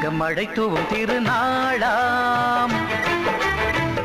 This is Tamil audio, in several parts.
சங்கம் அழைத்துவும் திருநாளாம்.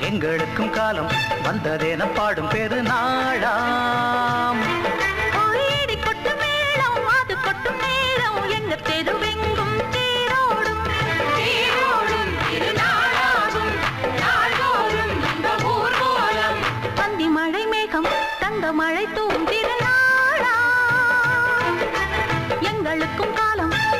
எங்களுக்கும் காலம் வந்ததென பாடும் பெருநாளாம்.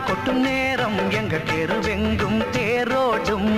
தேன் கொட்டும் நேரம் எங்க தெருவெங்கும் தேரோடும்.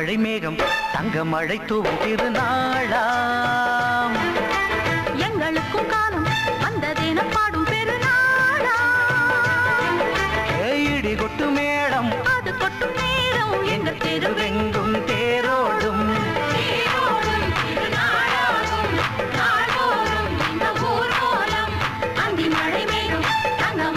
மழை மேகம் தங்க மழை தூவும் திருநாளா.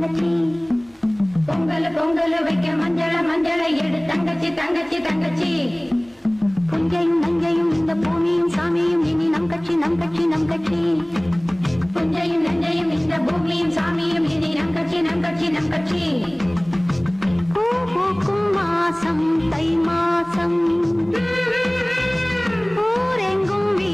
தங்கச்சி. பொங்கல் பொங்கல் வைக்க மஞ்சள மஞ்சள எடு. தங்கச்சி தங்கச்சி தங்கச்சி.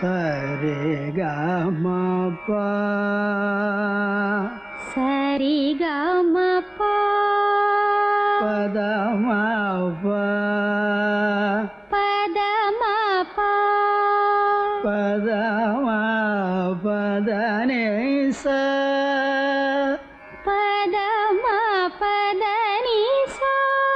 సరిగా మా సరిగా మా పదమా పదమా పదమా పదనే స.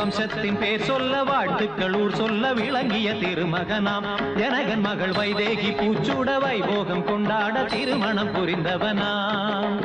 வம்சத்தின் பேர் சொல்ல வாழ்த்துக்கள் ஊர் சொல்ல விளங்கிய திருமகனாம். ஜனகன் மகள் வைதேகி பூச்சூட வைபோகம் கொண்டாட திருமணம் புரிந்தவனாம்.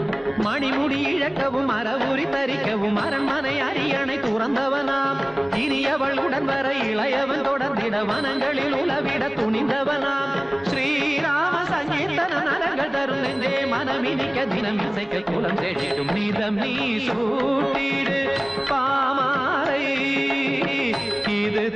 மணிமுடி இழக்கவும் அறவுரி தரிக்கவும் அரண்மனை அரியணை துறந்தவனாம். இனி அவள் உடன் வர இளையவன் தொடர்ந்திட வனங்களில் உலவிட துணிந்தவனாம். ஸ்ரீராம சங்கீர்த்தன நரங்கள் தரும் நெஞ்சே மனமினிக்க தினம் இசைக்க குலம் தேடிடும் நீதம் நீ சூட்டிடு. பாமா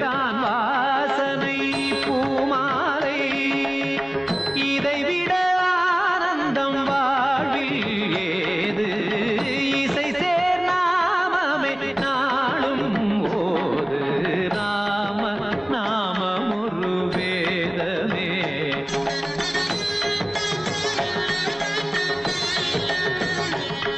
தான்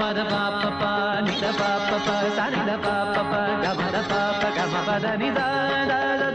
పద పాప ప నిద పాప ప సరిద పాప ప గమద పాప గమ పద నిద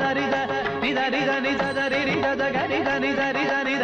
దరిద నిద నిద నిద దరి నిద దరి దని దరి దరి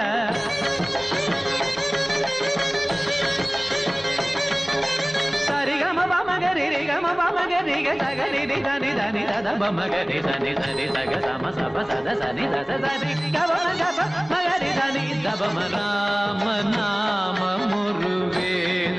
సరిగమ బమ గరి గమ బమ గరి గ సగరి ని దని దని దద బమ గరి సని సని సగ సమ సప సద సని దస సని గమ గమ మగరి దని దబమ రామ నామ మురువే.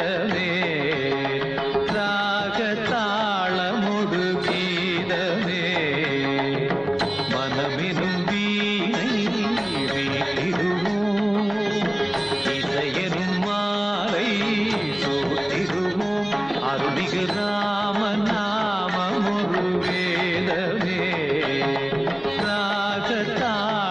இரவே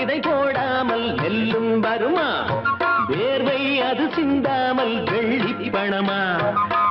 விதை போடாமல் நெல்லும் வருமா? வேர்வை அது சிந்தாமல் வெள்ளி பணமா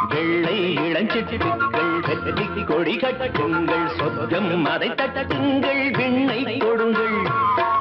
வெள்ளை இளஞ்சிட்டுக்கள் வெற்றி கொடி கட்டுங்கள் சொர்க்கம் அதை தட்டுங்கள் விண்ணை கொடுங்கள்.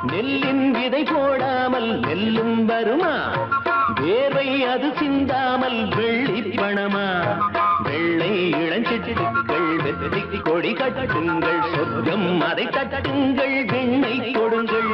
நெல்லின் விதை போடாமல் நெல்லும் வருமா? வேர்வை அது சிந்தாமல் வெள்ளி பணமா வெள்ளை இளஞ்சிட்டுக்கள் வெற்றி கொடி கட்டுங்கள் சொர்க்கம் அதை தட்டுங்கள் வெண்ணை கொடுங்கள்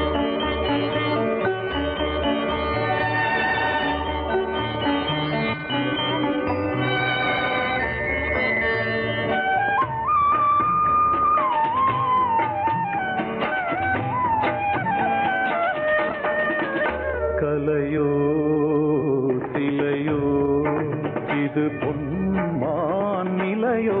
மாநிலையோ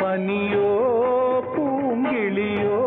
பனியோ பூங்கிளியோ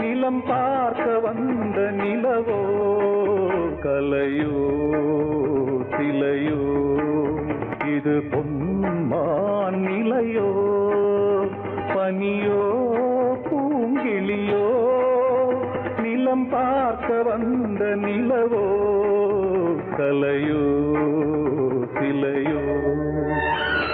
நிலம் பார்க்க வந்த நிலவோ கலையோ சிலையோ இது பொன்மாநிலையோ பனியோ பூங்கிளியோ நிலம் பார்க்க வந்த நிலவோ கலையோ.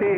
தே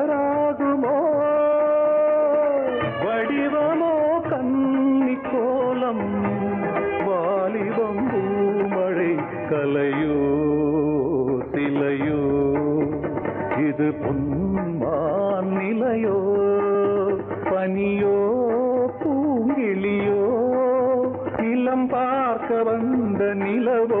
பார்க்க வந்த நிலவோ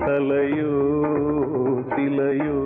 தலையோ சிலையோ.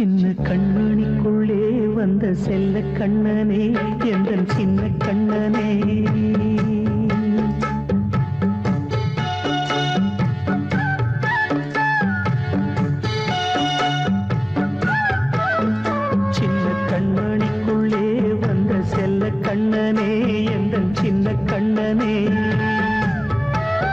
சின்ன கண்மணிக்குள்ளே வந்த செல்ல கண்ணனே எந்த சின்ன கண்ணனே?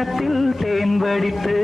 வானத்தில் தேன் வடித்து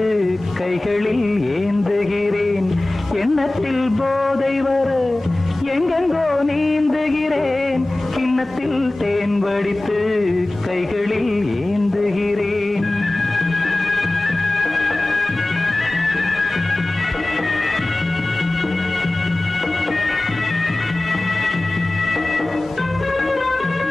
கைகளில் ஏந்துகிறேன். எண்ணத்தில் போதை வர எங்கெங்கோ நீந்துகிறேன். கிண்ணத்தில் தேன் வடித்து கைகளில்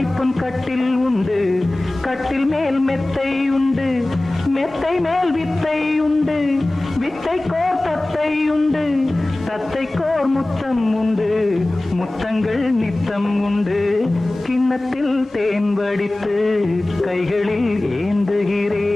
பனிப்புண் கட்டில் உண்டு. கட்டில் மேல் மெத்தை உண்டு. மெத்தை மேல் வித்தை உண்டு. வித்தை கோர் தத்தை உண்டு. தத்தை கோர் முத்தம் உண்டு. முத்தங்கள் நித்தம் உண்டு. கிண்ணத்தில் தேன் வடித்து கைகளில் ஏந்துகிறேன்.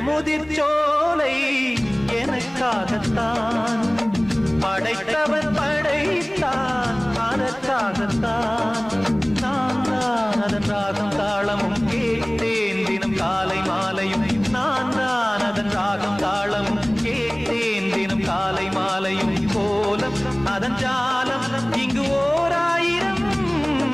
முதிர்ச்சோலை எனக்காகத்தான்.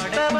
படைத்தவன்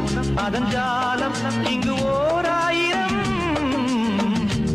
உலகம் அதன் காலம் இங்கு ஓர் ஆயிரம்.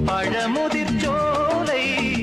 பழமுதிர் சோலை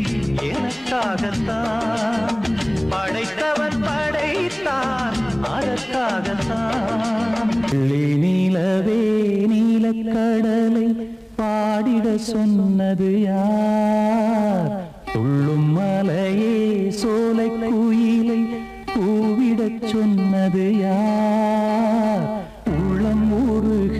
எனக்காகத்தான். படைத்தவன் படைத்தான் அதற்காகத்தான். நிலவே நீலக்கடலை பாடிட சொன்னது யார்? துள்ளும் மலையே சோலை குயிலை கூவிடச் சொன்னது யார்?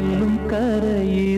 கல்லும் கரையே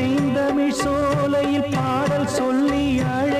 ஐந்தமிழ் சோலையில் பாடல் சொல்லி அழ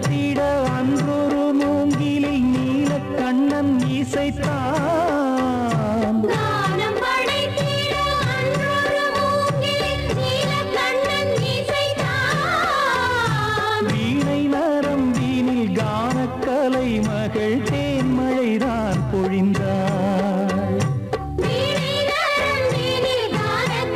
19. 19-